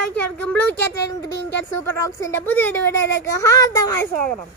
പ്രേക്ഷകർക്കും blue cat and green cat super റോക്സിന്റെ പുതിയൊരു വീഡിയോയിലേക്ക് ഹാർദമായ സ്വാഗതം.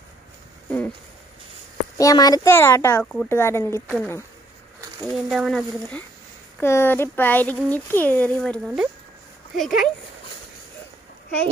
ഞാൻ മരത്തേലാട്ടോ കൂട്ടുകാരൻ നിൽക്കുന്നത് എന്റെ അവൻ അതിൽ കേറി പരിങ്ങി കയറി വരുന്നുണ്ട്.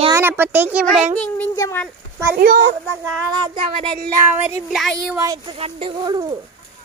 ഞാൻ അപ്പത്തേക്ക് ഇവിടെ കാണാത്തവരെല്ലാവരും ലൈവായിട്ട് കണ്ടുകൊള്ളൂ.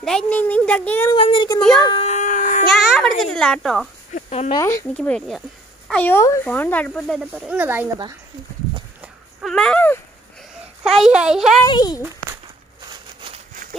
ലൈറ്റിംഗ് നിന്റെ കയറി വന്നിരിക്കുന്നു. ഞാൻ പഠിച്ചിട്ടില്ല കേട്ടോ. അമ്മേ. എനിക്ക് പേടിയാ. അയ്യോ. ഫോൺ പറയും. ഇങ്ങതാ ഇങ്ങതാ അമ്മേ. Hey hey hey.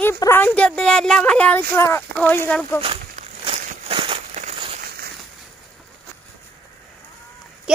ഈ പ്രപഞ്ചത്തിലെ എല്ലാ മലയാളിക്ക് കോഴികൾക്കും.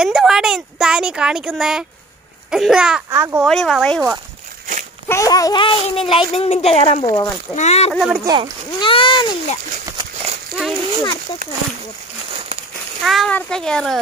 എന്തുവാണ് താനീ കാണിക്കുന്നേ? എന്നാ ആ കോഴി പറയുവോ? ഹേയ് ഹേയ് ഹേയ് ഇനി ലൈറ്റിംഗ് നിന്റെ കയറാൻ പോവാ മനസ്സിൽ ഒന്ന് പിടിച്ചേ. ഞാനില്ല. ആ മരത്തെ കയറ്.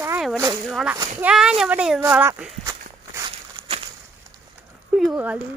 ഞാൻ ഇവിടെ ഇരുന്നോളാം. ഞാൻ ഇവിടെ ഇരുന്നോളാം. അയ്യോ കളി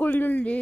കൊള്ളില്ലേ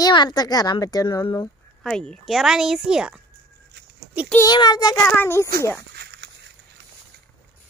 ഈ മരത്തെ കയറാൻ പറ്റുമെന്ന് തോന്നുന്നു. അയ്യോ കയറാൻ ഈസിയാ. ചിക്ക് ഈ മരത്തെ കയറാൻ ഈസിയാ.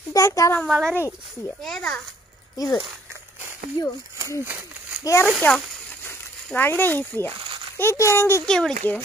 ഇതേ കയറാൻ വളരെ ഈസിയാ. ഏതാ? ഇത്. അയ്യോ. കേറിക്കോ. നല്ല ഈസിയാ. ഈ തീരം കിക്കി പിടിക്ക്.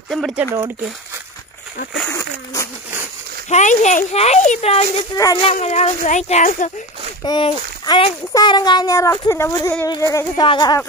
ഇതും പിടിച്ചോണ്ട് ഓടിക്ക്. ഹായ് ഹായ് ഹായ് ഈ പ്രാവശ്യത്തിൽ നല്ല മലയാള സഹായിക്കാർക്കും സാരം കാഞ്ഞ റോക്സിന്റെ പുതിയ വീട്ടിലേക്ക് സ്വാഗതം.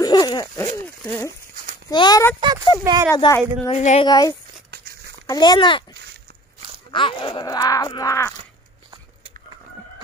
നേരത്തെ പേരതായിരുന്നു അല്ലേ ഗായ്സ് അല്ലേന്ന്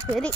ശരി?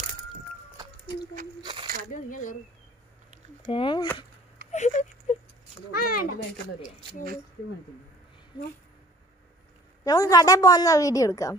നമുക്ക് കടയിൽ പോകുന്ന വീഡിയോ എടുക്കാം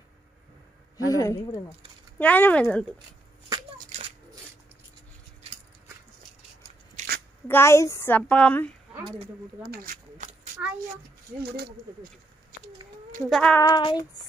ഞാനും വരുന്നുണ്ട്. ഗൈസ് അപ്പം ഗൈസ്.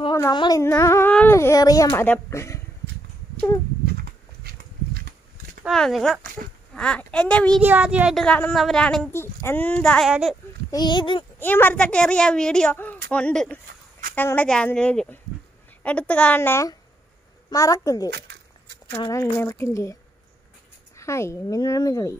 ഓ നമ്മൾ ഇന്നാൾ കയറിയ മരം. ആ നിങ്ങൾ ആ എന്റെ വീഡിയോ ആദ്യമായിട്ട് കാണുന്നവരാണെങ്കിൽ എന്തായാലും ഈ ഈ മരത്തെ കയറിയ വീഡിയോ ഉണ്ട്. ഞങ്ങളുടെ ചാനലിൽ എടുത്ത് കാണണേ. മറക്കില്ലേ? കാണാൻ മറക്കില്ലേ? ഹായ് മിന്നമികളി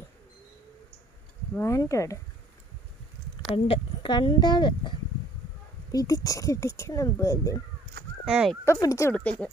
വാൻഡഡ് കണ്ട് കണ്ടാൽ പിടിച്ച് കിട്ടിക്കണം പോലെ. ആ ഇപ്പം പിടിച്ചു കൊടുക്കുന്നു.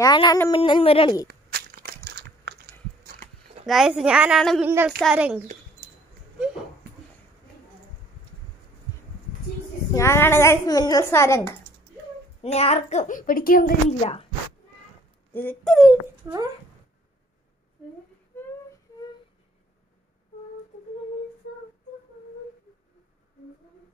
ഞാനാണ് മിന്നൽ മുരളി. ഗായസ് ഞാനാണ് മിന്നൽ സാരംഗ്. ഞാനാണ് ഗായസ് മിന്നൽ സാരംഗ്. എന്നെ ആർക്കും പിടിക്കാൻ കഴിയില്ല.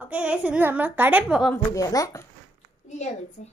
ഓക്കെ ഗൈസ് ഇന്ന് നമ്മൾ കടയിൽ പോകാൻ പോവുകയാണ്. ഇല്ല ഗൈസേ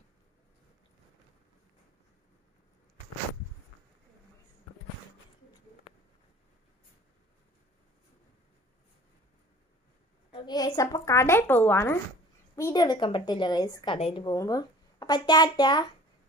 ഓക്കെ ഗൈസ് അപ്പോൾ കടയിൽ പോവാണ്. വീഡിയോ എടുക്കാൻ പറ്റില്ല ഗൈസ് കടയിൽ പോകുമ്പോൾ അപ്പോൾ ടാറ്റ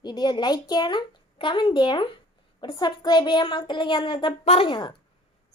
വീഡിയോ ലൈക്ക് ചെയ്യണം കമന്റ് ചെയ്യണം. ഇവിടെ സബ്സ്ക്രൈബ് ചെയ്യാൻ മറക്കില്ല ഞാൻ നേരത്തെ പറഞ്ഞതാണ്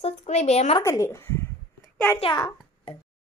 സബ്സ്ക്രൈബ് ചെയ്യാൻ മറക്കല്ലേ. ടാറ്റ.